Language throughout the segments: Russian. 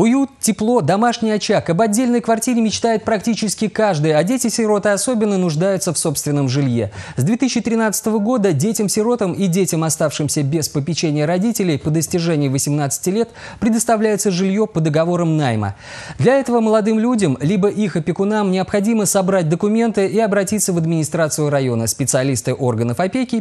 Уют, тепло, домашний очаг. Об отдельной квартире мечтает практически каждый, а дети-сироты особенно нуждаются в собственном жилье. С 2013 года детям-сиротам и детям, оставшимся без попечения родителей по достижении 18 лет, предоставляется жилье по договорам найма. Для этого молодым людям, либо их опекунам, необходимо собрать документы и обратиться в администрацию района. Специалисты органов опеки и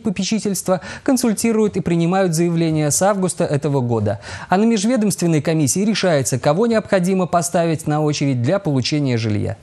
попечительства консультируют и принимают заявления с августа этого года. А на межведомственной комиссии решается, кого необходимо поставить на очередь для получения жилья.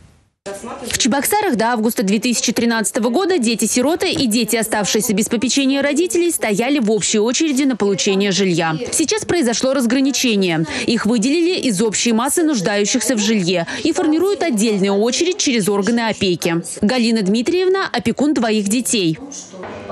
Чебоксарах до августа 2013 года дети-сироты и дети, оставшиеся без попечения родителей, стояли в общей очереди на получение жилья. Сейчас произошло разграничение. Их выделили из общей массы нуждающихся в жилье и формируют отдельную очередь через органы опеки. Галина Дмитриевна – опекун двоих детей.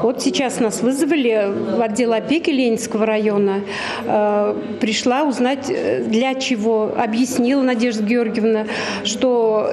Вот сейчас нас вызвали в отдел опеки Ленинского района. Э, пришла узнать, э, для чего. Объяснила Надежда Георгиевна, что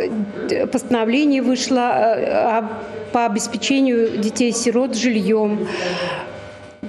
постановление вышло э, по обеспечению детей-сирот жильем.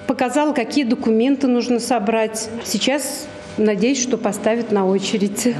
Показала, какие документы нужно собрать. Сейчас Надеюсь, что поставят на очередь.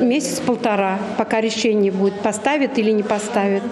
Месяц-полтора, пока решение будет, поставят или не поставят.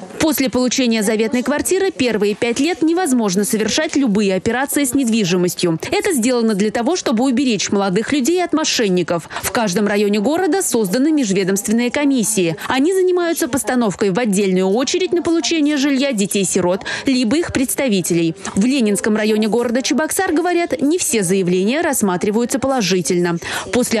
После получения заветной квартиры первые пять лет невозможно совершать любые операции с недвижимостью. Это сделано для того, чтобы уберечь молодых людей от мошенников. В каждом районе города созданы межведомственные комиссии. Они занимаются постановкой в отдельную очередь на получение жилья детей-сирот, либо их представителей. В Ленинском районе города Чебоксар, говорят, не все заявления рассматриваются положительно. После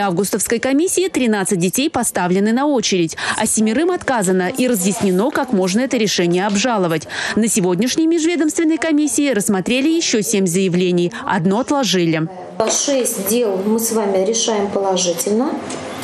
августовской комиссии 13 детей поставлены на очередь, а семерым отказано и разъяснено, как можно это решить решение обжаловать. На сегодняшней межведомственной комиссии рассмотрели еще семь заявлений. Одно отложили. Шесть дел мы с вами решаем положительно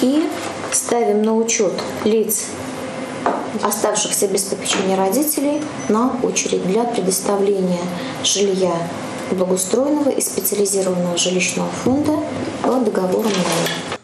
и ставим на учет лиц, оставшихся без попечения родителей, на очередь для предоставления жилья благоустроенного и специализированного жилищного фонда по договору найма.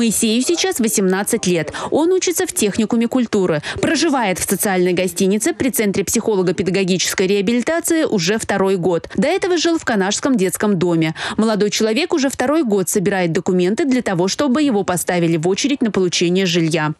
Моисею сейчас 18 лет. Он учится в техникуме культуры. Проживает в социальной гостинице при Центре психолого-педагогической реабилитации уже второй год. До этого жил в Канашском детском доме. Молодой человек уже второй год собирает документы для того, чтобы его поставили в очередь на получение жилья.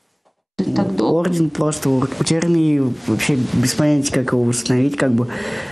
Орден просто утерянный, вообще без понятия, как его восстановить. Как бы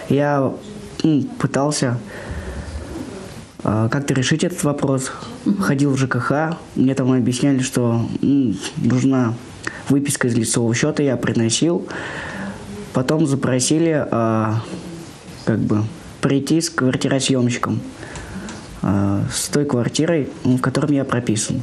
я ну, пытался как-то решить этот вопрос. Ходил в ЖКХ, мне там объясняли, что нужна выписка из лицевого счета, я приносил. Потом запросили а, как бы прийти с квартиросъемщиком, а, с той квартирой, в котором я прописан.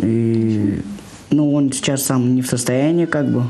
И, ну, он сейчас сам не в состоянии как бы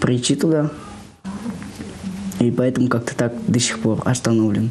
прийти туда. И поэтому как-то так до сих пор остановлен.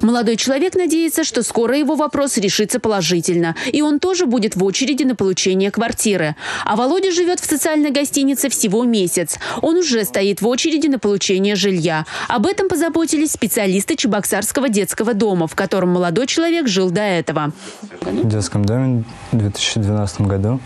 Молодой человек надеется, что скоро его вопрос решится положительно, и он тоже будет в очереди на получение квартиры. А Володя живет в социальной гостинице всего месяц. Он уже стоит в очереди на получение жилья. Об этом позаботились специалисты Чебоксарского детского дома, в котором молодой человек жил до этого. В детском доме в 2012 году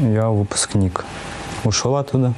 я выпускник. Ушел оттуда.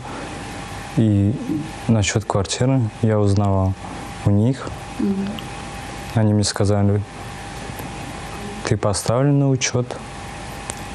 И насчет квартиры я узнавал у них. Они мне сказали, ты поставлен на учет.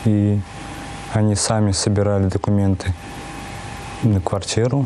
И они сами собирали документы на квартиру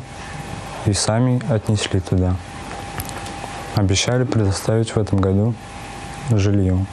и сами отнесли туда. Обещали предоставить в этом году жилье.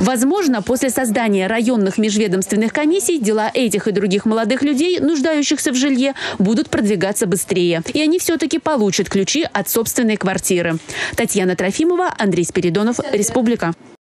Возможно, после создания районных межведомственных комиссий дела этих и других молодых людей, нуждающихся в жилье, будут продвигаться быстрее. И они все-таки получат ключи от собственной квартиры. Татьяна Трофимова, Андрей Спиридонов, Республика.